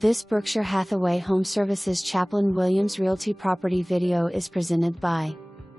This Berkshire Hathaway Home Services Chaplin Williams Realty property video is presented by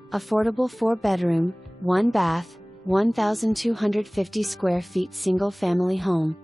Affordable 4 bedroom, 1 bath, 1,250 square feet single family home.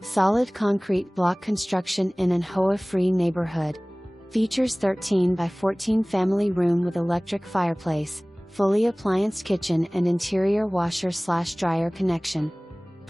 Solid concrete block construction in an HOA free neighborhood. Features 13 by 14 family room with electric fireplace, fully applianced kitchen and interior washer slash dryer connection.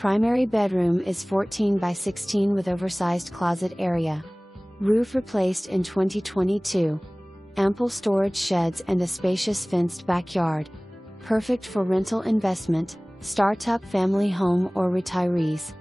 Primary bedroom is 14 by 16 with oversized closet area. Roof replaced in 2022. Ample storage sheds and a spacious fenced backyard. Perfect for rental investment, startup family home or retirees.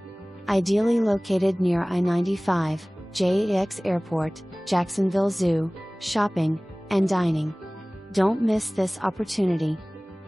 Ideally located near I 95, JAX Airport, Jacksonville Zoo, shopping, and dining. Don't miss this opportunity.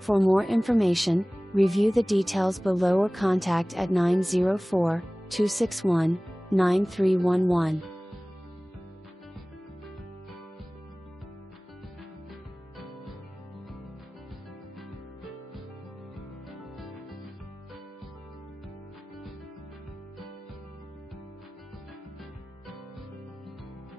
For more information, Review the details below or contact at 904 261 9311.